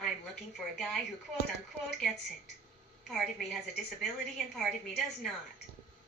I'm looking for a guy who quote unquote gets it. Part of me has a disability and part of me does not.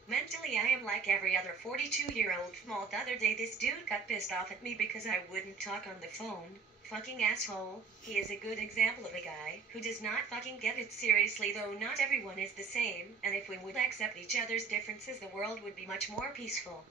Mentally, I am like every other 42 year old small. The other day, this dude got pissed off at me because I wouldn't talk on the phone. Fucking asshole. He is a good example of a guy who does not fucking get it seriously, though not everyone is the same, and if we would accept each other's differences, the world would be much more peaceful.